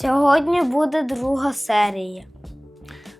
Сьогодні буде друга серія.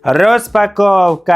Розпаковка.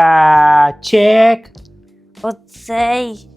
Чек. Оцей.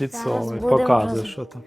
Відсовуй, будемо показуй, роз- що там.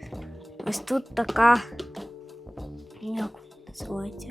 Ось тут така. Як вона називається?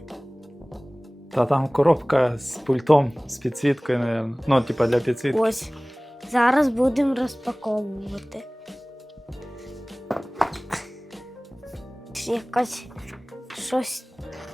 Та там коробка з пультом, з підсвіткою, мабуть. Ну, типа для підсвітки. Ось. Зараз будемо розпаковувати. Якась щось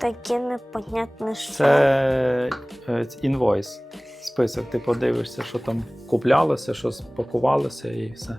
таке непонятне, що. Це е, інвойс. Список. Ти подивишся, що там куплялося, що спакувалося і все.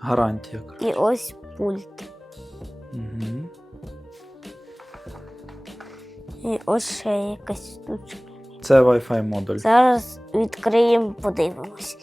Гарантія. І ось пульт. Угу. І ось ще якась штучка. Це Wi-Fi модуль. Зараз відкриємо, подивимось.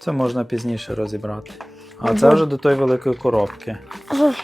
Це можна пізніше розібрати. А Мгм. це вже до тої великої коробки. Ой,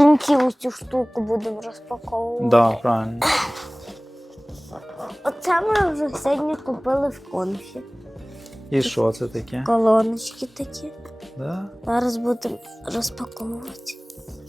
кінці ось цю штуку будемо розпаковувати. Да, правильно. Оце ми вже сьогодні купили в конфі. І що це таке? Колоночки такі. Да? Зараз будемо розпаковувати.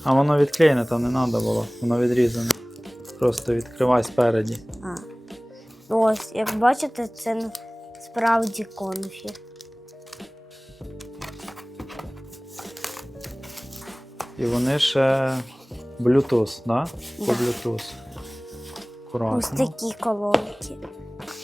А воно відклеєне, там не треба було, воно відрізане. Просто відкривай спереді. А. Ось, як бачите, це справді конфі. І вони ще Bluetooth, да? По Да. Bluetooth. Ось Акуратно. такі колонки.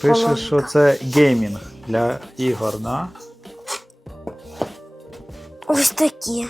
Пише, що це геймінг для ігор, да? Ось такі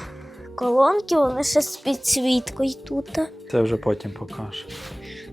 колонки, вони ще з підсвіткою тут. Це вже потім покаже.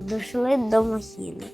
Дійшли до махіни.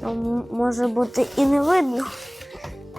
Там може бути і не видно.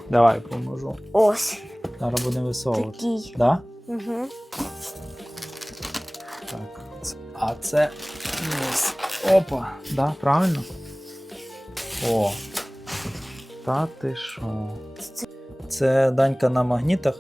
Давай поможу. Ось Зараз будемо висовувати. такий. Да? Угу. Так. А це низ. Опа. Да, правильно? О. Та ти що? Це данька на магнітах,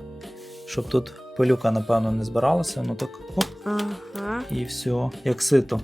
щоб тут пилюка, напевно, не збиралася. Ну так оп, Ага. і все, як сито.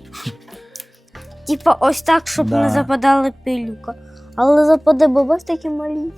Типа ось так, щоб Да. не западала пилюка. Але западе, ось такі малі.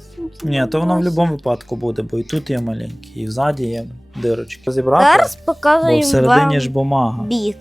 Ні, то воно в будь-якому випадку буде, бо і тут є маленькі, і взаді є дирочки. Розібрати, Зараз бо показуємо всередині вам ж бумага. бік.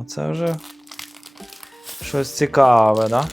Оце вже щось цікаве, да?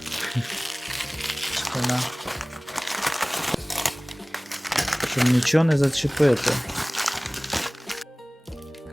Да. Щоб нічого не зачепити.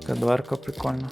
Така дверка прикольна.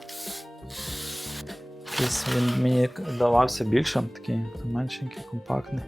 Якийсь він мені давався більшим, такий меншенький, компактний.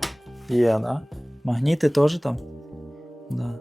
Є, да? Магніти теж там? Да.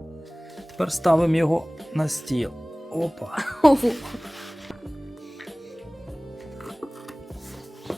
Тепер ставимо його на стіл. Опа.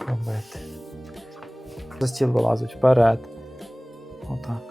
робити. За стіл вилазить вперед. Отак.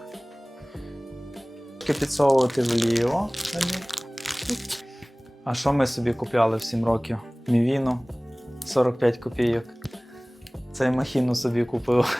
Тільки підсовувати вліво. А що ми собі купляли в 7 років? Мівіну 45 копійок. Цей махіну собі купив.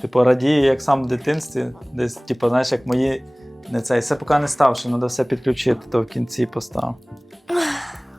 Типу радію, як сам в дитинстві, десь, типу, знаєш, як мої. Не цей. Це поки не став, що треба все підключити, то в кінці постав.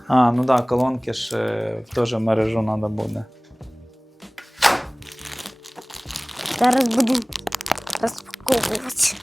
А, ну так, да, колонки ж е, теж в мережу треба буде. Зараз будемо розпаковувати.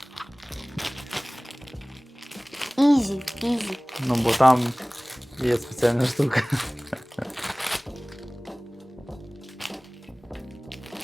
Ізі, ізі. Ну, бо там є спеціальна штука.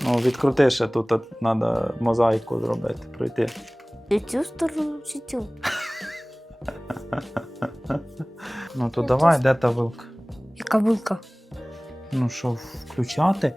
Ну, відкрути ще тут треба мозаїку зробити, пройти. І цю сторону чи цю? Ну то давай, де та вилка? Яка вилка? Ну що, включати?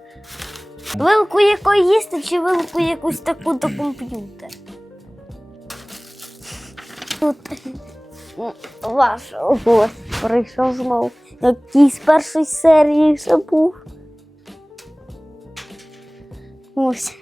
Вилку якої їсти чи вилку якусь таку до комп'ютера? Тут ваш гость прийшов знову. Який з першої серії ще був. Ось.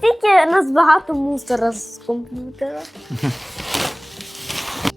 Тільки у нас багато мусора з комп'ютера.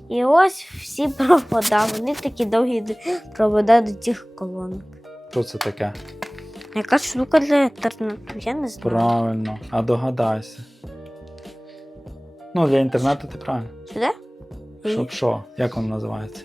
І ось всі провода. Вони такі довгі провода до тих колонок. Що це таке? Яка штука для інтернету? Я не знаю. Правильно. А догадайся. Ну, для інтернету ти правильно. Де? Щоб що? Як воно називається?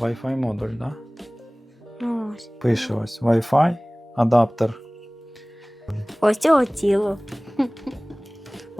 Wi-Fi модуль, так? Да? Ну, Ось. Пише ось Wi-Fi, адаптер. Ось цього тіло.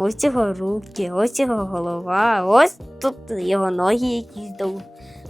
Ось його руки, ось його голова, ось тут його ноги якісь дов...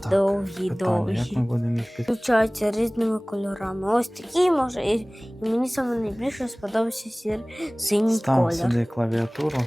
Так, довгі, Питаю, як довгі. ми будемо їх під... Включаються різними кольорами. Ось такі може. І, і мені саме найбільше сподобався сір... синій Став колір. сюди клавіатуру.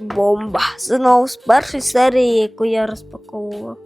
Бомба. Знову з першої серії, яку я розпаковував.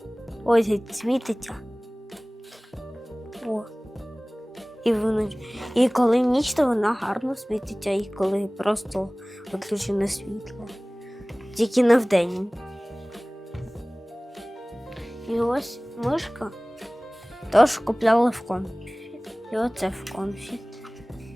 Ось світиться. О. І, воно... і коли ніч, то вона гарно світиться, і коли просто виключене світло. Тільки не вдень. І ось мишка. Тож купляли в конфі. І оце в конфі.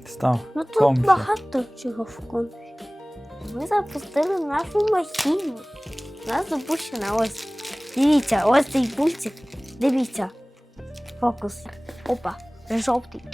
Став. Ну тут Комфі. багато чого в конфі. Ми запустили нашу махіну. У нас запущена ось. Дивіться, ось цей пультик. Дивіться. Фокус. Опа, жовтий.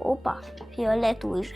Опа, фіолетовий же.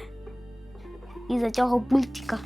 І за цього пультика.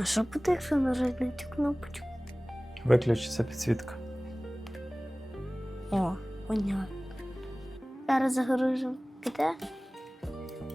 А що буде, якщо нажати на цю кнопочку? Виключиться підсвітка. О, понятно. Зараз загружу. Де?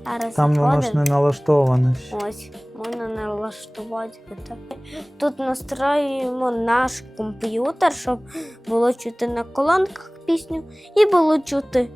Зараз Там воно ж не налаштоване ще. Ось, можна налаштувати. Тут настроюємо наш комп'ютер, щоб було чути на колонках пісню і було чути.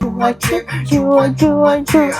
Чувачі, чувачі, чува, чува.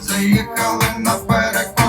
Заїхали наперед,